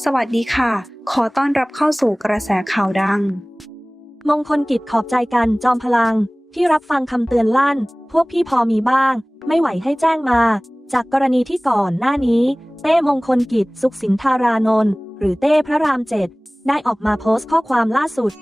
สวัสดีค่ะ ขอต้อนรับเข้าสู่กระแสข่าวดัง มงคลกิจขอบใจกันจอมพลัง ที่รับฟังคำเตือนลั่น พวกพี่พอมีบ้าง ไม่ไหวให้แจ้งมา จากกรณีที่ก่อนหน้านี้ เต้มงคลกิจสุขสินธารานนท์หรือเต้พระรามเจ็ดได้ออกมาโพสต์ข้อความล่าสุด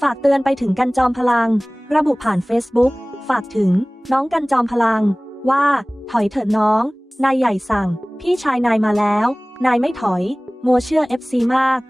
ฝากเตือนไปถึงกันจอมพลัง ระบุผ่าน Facebook ฝากถึง น้องกันจอมพลัง ว่า ถอยเถิดน้อง นายใหญ่สั่ง พี่ชายนายมาแล้ว นายไม่ถอย มัวเชื่อ FC มาก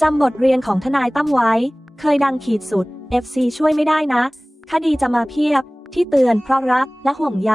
จำบทเรียนของทนายตั้มไว้ เคยดังขีดสุด FC ช่วยไม่ได้นะ คดีจะมาเพียบ ที่เตือนเพราะรักและห่วงใย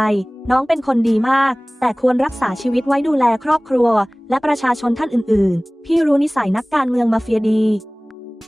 น้องเป็นคนดีมาก แต่ควรรักษาชีวิตไว้ดูแลครอบครัว และประชาชนท่านอื่น ๆ พี่รู้นิสัยนักการเมืองมาเฟียดี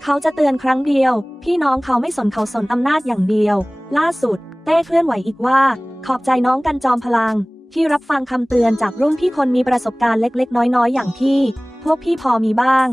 เขาจะเตือนครั้งเดียว พี่น้องเขาไม่สนเขาสนอำนาจอย่างเดียว ล่าสุด เต้เคลื่อนไหวอีกว่า ขอบใจน้องกันจอมพลังที่รับฟังคำเตือนจากรุ่นพี่คนมีประสบการณ์เล็กๆ น้อยๆ อย่างพี่ พวกพี่พอมีบ้าง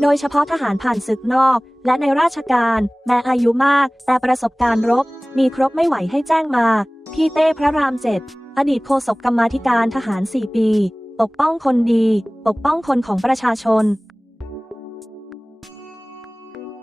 โดยเฉพาะทหารผ่านศึกนอก และในราชการ แม้อายุมาก แต่ประสบการณ์รบ มีครบไม่ไหวให้แจ้งมา พี่เต้พระรามเจ็ดอดีตโฆษกกรรมาธิการทหาร 4 ปี ปกป้องคนดี ปกป้องคนของประชาชน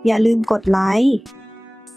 อย่าลืมกดไลค์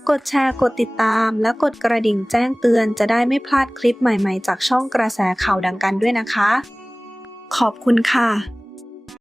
กดแชร์ กดติดตาม และกดกระดิ่งแจ้งเตือนจะได้ไม่พลาดคลิปใหม่ๆ จากช่องกระแสข่าวดังกันด้วยนะคะ ขอบคุณค่ะ